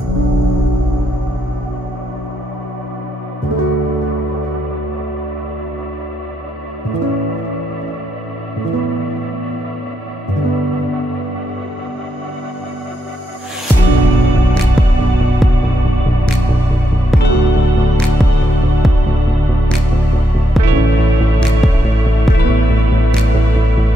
Another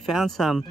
we found some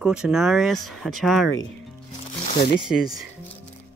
Cortinarius archeri. So this is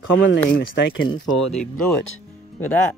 commonly mistaken for the blewit. Look at that.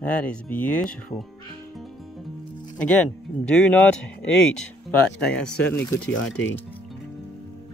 That is beautiful. Again, do not eat, but they are certainly good to ID.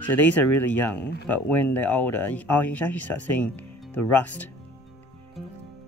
So these are really young, but when they're older, you- oh, you actually start seeing the rust.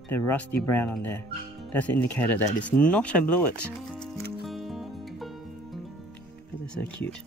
The rusty brown on there. That's an indicator that it's not a blewit. They're so cute.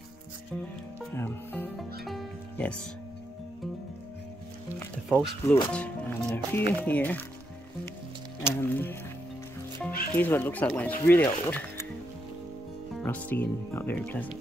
Um, yes. The false blewit. Um, there are a few here. Um, here's what it looks like when it's really old. Rusty and not very pleasant.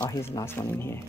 Oh, here's a nice one in here.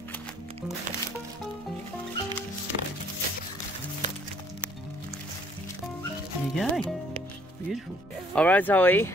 There you go. Beautiful. Alright, Zoe.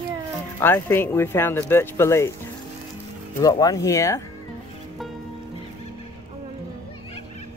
Yeah. I think we found the birch bolete. We've got one here.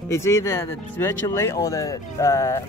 It's either the birch bolete or the uh,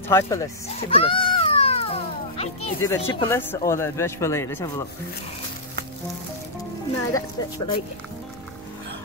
typeless, tipulus. Oh, I It's either tipulus or the birch bolete. Let's have a look. No, that's birch bolete.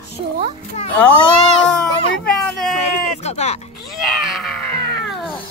Sure. Oh, we found It's it! got that. Yeah.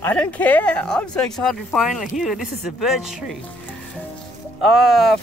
I don't care. I'm so excited to finally hear it. This is a birch tree. Oh,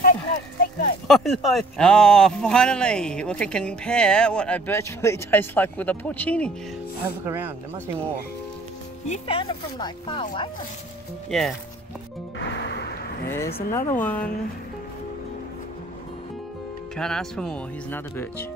Take note, finally. Oh, finally. We can compare what a birch bolete tastes like with a porcini. Have a look around. There must be more. You found it from like far away. Yeah. There's another one. Can't ask for more. Here's another birch.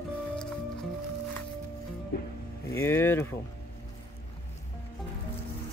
Beautiful.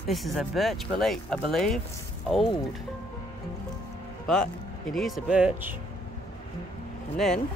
This is a birch I believe. Old. But it is a birch. And then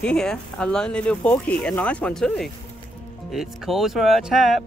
here, a lonely little porky, a nice one too. It's calls for a tap.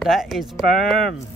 That is firm.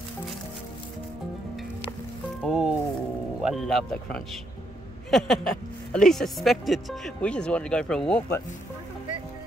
Oh, I love that crunch. At least I expected. We just wanted to go for a walk, but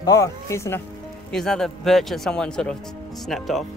oh, here's another. Here's another birch that someone sort of snapped off.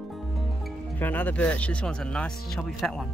Found another birch. This one's a nice, chubby, fat one.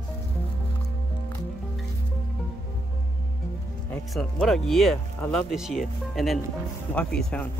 Excellent. What a year. I love this year. And then wifey has found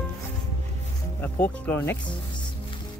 a porky growing next,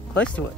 close to it.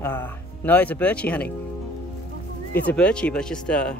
Ah, no, it's a birchie, honey. It's a birchie, but it's just a,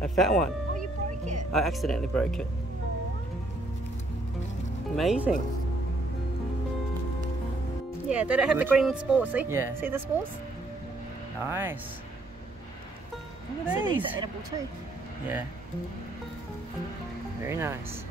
a fat one. Oh, you broke it. I accidentally broke it. Amazing. Yeah, they don't have the green spores, see? Yeah. See the spores? Nice. Look So at these these. are edible too. Yeah. Very nice.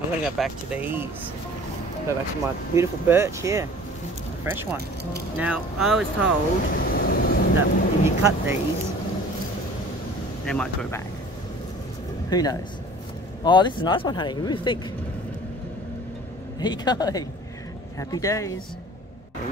I'm gonna go back to these. Go back to my beautiful birch here. A fresh one. Now, I was told that if you cut these, they might grow back. Who knows? Oh, this is a nice one, honey. Really thick. There you go. Happy days.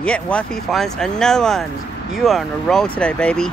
Yet, wifey finds another one. You are on a roll today, baby.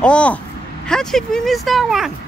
Oh, how did we miss that one?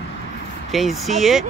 Can you see it?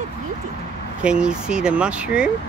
Can you see the mushroom?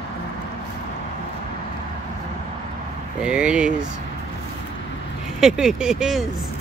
There it is. There it is.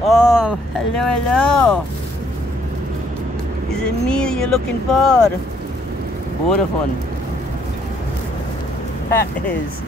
Oh, hello, hello. Is it me that you're looking for? Beautiful. That is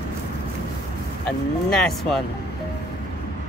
a nice one.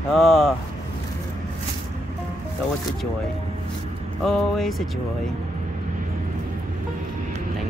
Oh, so it's a joy. Always a joy.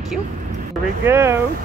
Here we go.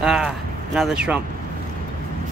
Ah, another shrimp.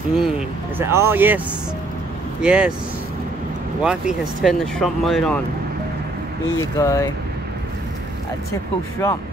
Mmm. Is it? Oh yes, yes. Wifey has turned the shrimp mode on. Here you go. A typical shrimp.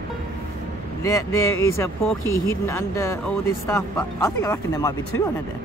there, there is a porky hidden under all this stuff, but I think I reckon there might be two under there.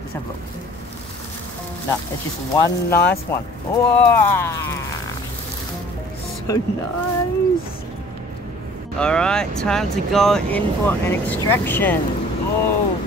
Let's have a look. No, it's just one nice one. Wow! So nice. All right, time to go in for an extraction. Oh,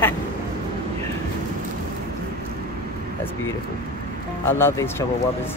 that's beautiful. I love these trouble wobbers.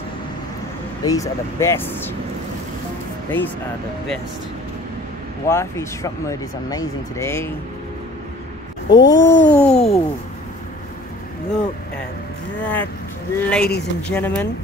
These are the best. These are the best. Wifey's shrimp mode is amazing today. Oh, look at that, ladies and gentlemen.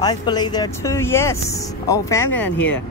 I believe there are two, yes. Whole family in here.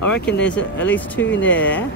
I reckon there's at least two in there.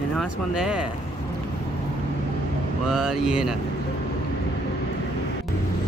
A nice one there. What do you know?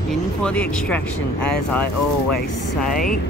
In for the extraction, as I always say.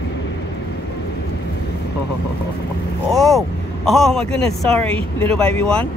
Oh, oh my goodness, sorry, little baby one.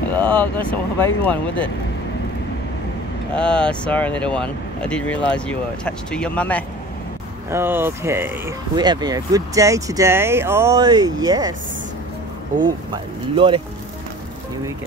oh, got some baby one with it. Ah, sorry, little one. I didn't realize you were attached to your mama. Okay, we're having a good day today. Oh, yes. Oh, my lordy. Here we go.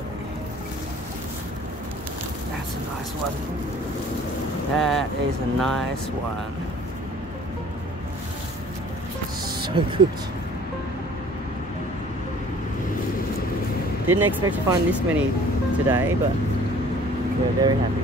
That's a nice one. That is a nice one. So good. Didn't expect to find this many today, but we're very happy.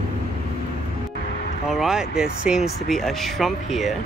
Alright, there seems to be a shrimp here.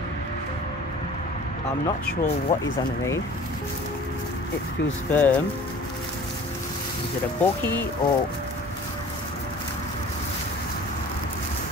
I'm not sure what is underneath. It feels firm. Is it a porky or...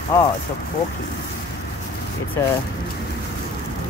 Oh, it's a porky. It's a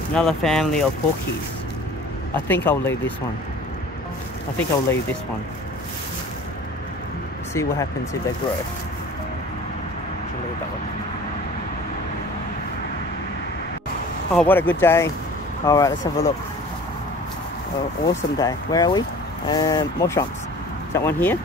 another family of porkies. I think I'll leave this one. I think I'll leave this one. See what happens if they grow. Should leave that one. Oh, what a good day. All right, let's have a look. Oh, awesome day. Where are we? Um, more trunks. Is that one here?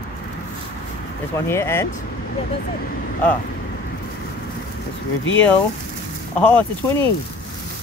There's one here and? Yeah, that's it. Oh. Let's reveal. Oh, it's a twinning.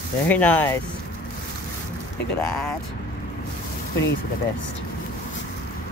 Very nice. Look at that. Twinnies are the best.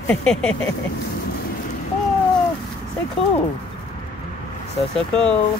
oh, so cool. So, so cool.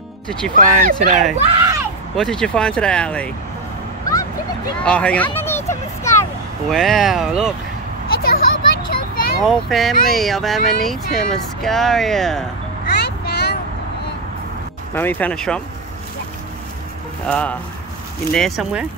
What did you find today? What did you find today, Ali? Oh, hang on. Wow, look. It's a whole bunch of them. Whole family of Amanita muscaria. I found Mummy found a shrimp? Yeah. Ah, in there somewhere? it.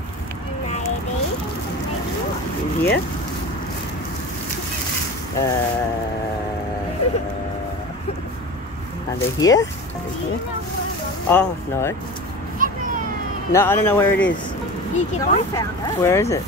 Maybe. In here? Uh, under here? Under here? Oh, no. Ever. No, I don't know where it is. You can I found it. Where is it?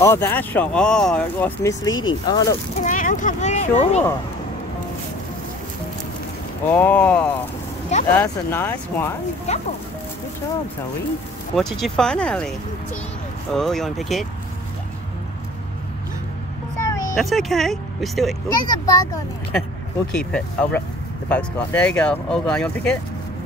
Oh, that shop. Oh, it was misleading. Oh, look. Can I uncover it? Sure. Oh, Double. that's a nice one. Double. Good job, Zoe. What did you find, Ali? Cheese. Oh, you want to pick it? Sorry. That's okay. We still. It. There's a bug on it. we'll keep it. Oh, ru- the bug's gone. There you go. Oh, gone. You want to pick it?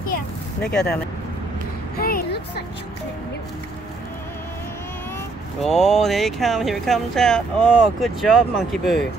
Yeah. There you go, darling. Looks like chocolate milk. Oh, there you come. Here it comes out. Oh, good job, Monkey Boo.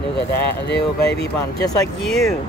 Look at that, a little baby bun, just like you.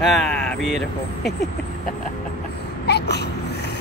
Ah, beautiful.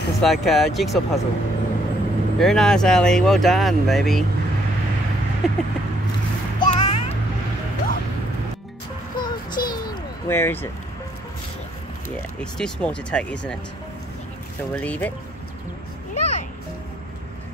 it's like a jigsaw puzzle. Very nice, Ali. Well done, baby. Where is it? Yeah, it's too small to take, isn't it? So we'll leave it? No,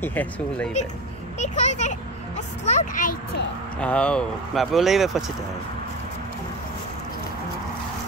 Yes, we'll leave it. because a, a slug ate it. Oh, right, we'll leave it for today.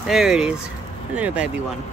There it is, a little baby one.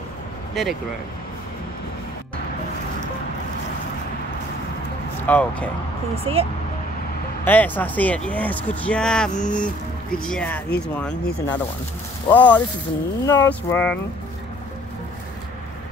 Let it grow. Oh, okay. Can you see it? Yes, I see it. Yes, good job. Mm, good job. Here's one. Here's another one. Oh, this is a nice one.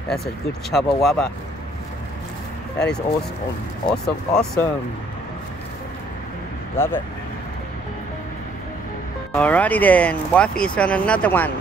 That's a good chubba. That is awesome, awesome, awesome. Love it. Alrighty then, wifey is on another one.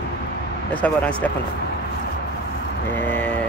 Let's hope I don't step on it. Yeah.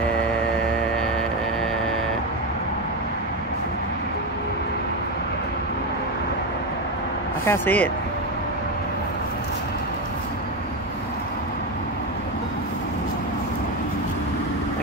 I can't see it.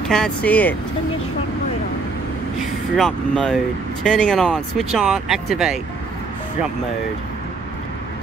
Can't see it. Turn your shrunk mode on. Front mode. Turning it on. Switch on. Activate. Front mode.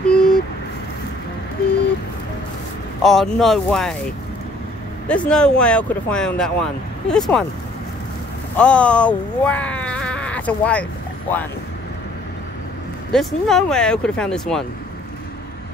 Beep. Beep. Oh, no way. There's no way I could have found that one. Look at this one. Oh, wow. It's a white one. There's no way I could have found this one.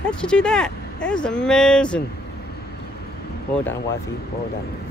How'd you do that? That's amazing. Well done, wifey. Well done.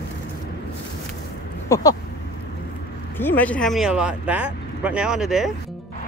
Can you imagine how many are like that right now under there?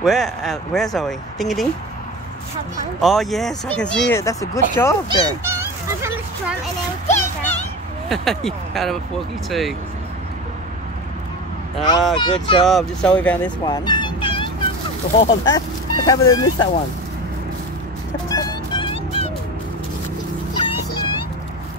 Where? Uh, where's Zoe? Dingy ding. Oh yes, I can see it. That's a good job there. I found a drum and I was you found a porky too. Ah, good job. Just so we found this one. Oh, that. Look how they missed that one.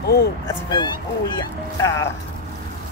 Oh, that's a very. Oh yeah. Ah.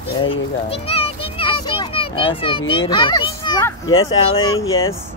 There you go. That's a beautiful. Yes, Ali. Yes.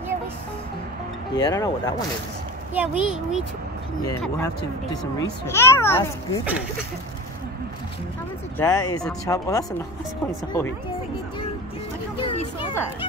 Yeah, I don't know what that one is. Yeah, we we took. Yeah, we'll have to do some research. Hair on Ask. Google. That was a That is a chub. Oh, that's a nice one, Zoe. I can't believe you saw that.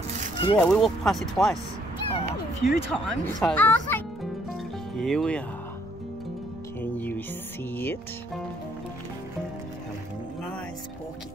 Yeah, we walked past it twice. A few times. So I was like, here we are. Can you see it? Nice porky.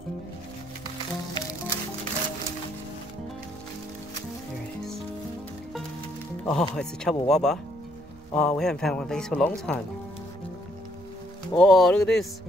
There it is. Oh, it's a Chubbawabba. Oh, we haven't found one of these for a long time. Oh, look at this.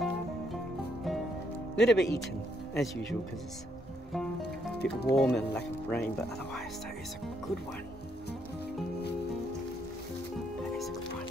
A little bit eaten, as usual, because it's a bit warm and lack of rain, but otherwise, that is a good one. That is a good one.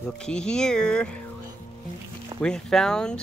Looky here. We have found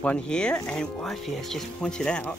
one here, and wifey has just pointed out.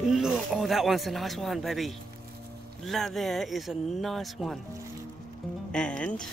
Look, oh, that one's a nice one, baby. That there is a nice one. And,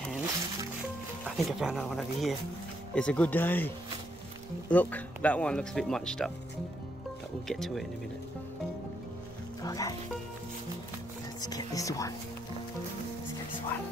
and, I think I found another one over here. It's a good day. Look, that one looks a bit munched up. But we'll get to it in a minute. Okay. Let's get this one. Let's get this one.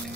Yeah.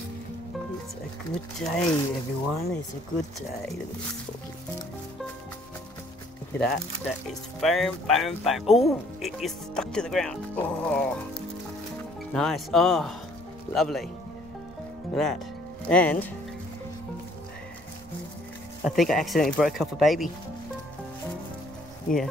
It's a good day, everyone. It's a good day. Look at this. Look at that. That is firm, firm, firm. Oh, it is stuck to the ground. Oh, nice. Oh, lovely. Look at that. And I think I accidentally broke off a baby. Yeah.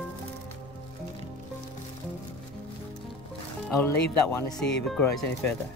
I'll leave that one to see if it grows any further.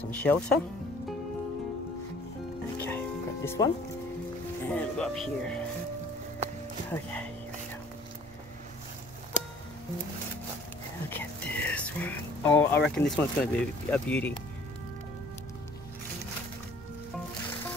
Some shelter. Okay, grab this one. And we'll go up here. Okay, here we go. Look at this one. Oh, I reckon this one's going to be a beauty.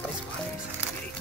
This one is a beauty.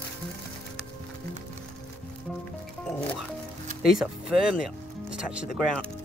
Oh, these are firmly attached to the ground.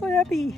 So happy.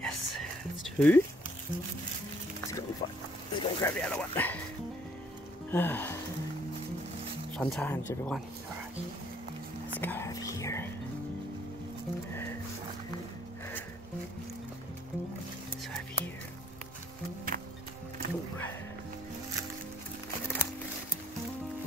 Yes, that's two. Let's go and find. Let's go and grab the other one. Ah. Fun times, everyone. All right, let's go over here. So over here. Ooh.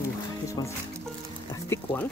Ooh, this one's a thick one.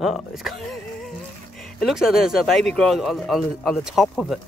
Oh, it's got. it looks like there's a baby growing on, on the on the top of it.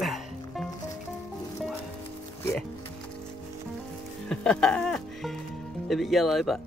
Yeah. a bit yellow, but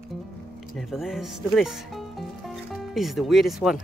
nevertheless, look at this. This is the weirdest one.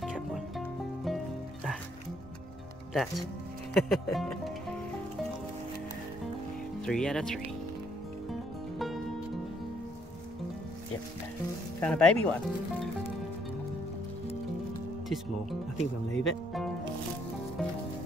The cat one. Ah, that. three out of three. Yep. Found a baby one. Too small. I think we'll leave it.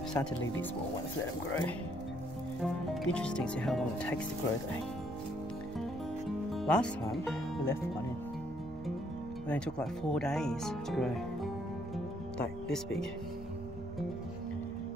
Starting to leave these small ones, let them grow. Interesting to see how long it takes to grow though. Last time We left one in. It took like four days to grow. Like this big.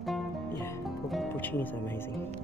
Yeah, porcini's are amazing.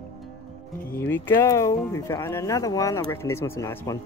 Here we go. We found another one. I reckon this one's a nice one.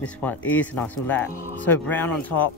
This one is nice and That so brown on top.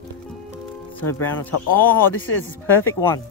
So brown on top. Oh, this is perfect one.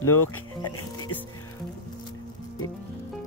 Look at this.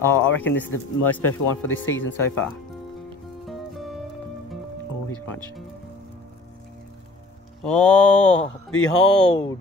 Oh, I reckon this is the most perfect one for this season so far. Oh, he's crunch. Oh, behold,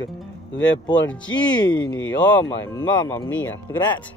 the porcini. Oh my mamma mia. Look at that.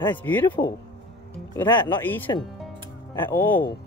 That is beautiful. Look at that, not eaten at all.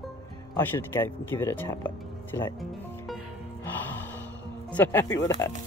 I should have give it a tap, but too late. so happy with that.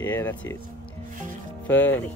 Yeah, that's it. Fern.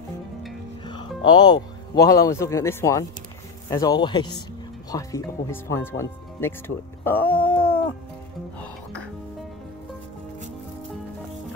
Oh, while I was looking at this one, as always, wifey always finds one next to it. Oh, look.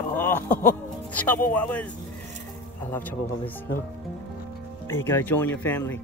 Oh, chubble oh, I love chubble Look. Oh. There you go, join your family.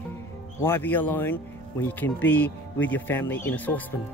Why be alone when you can be with your family in a saucepan?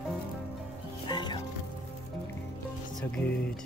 There you go. So good.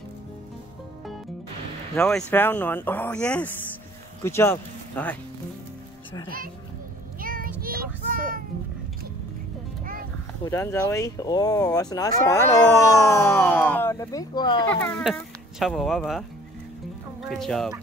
I always found one. Oh, yes. Good job. All right. What's the matter? Well done, Zoe. Oh, that's a nice one. Oh, oh. the big one. Chubba wubba. Good job.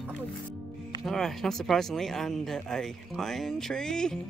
Alright, not surprisingly, under a pine tree,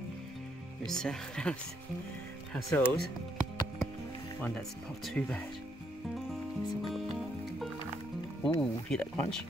ourselves one that's not too bad. Ooh, hear that crunch?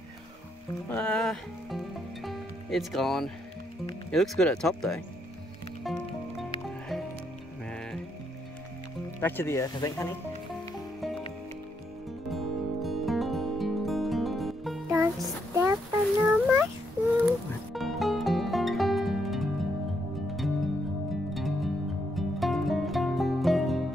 Ah, it's gone. It looks good at top though. Nah. Back to the earth, I think, honey.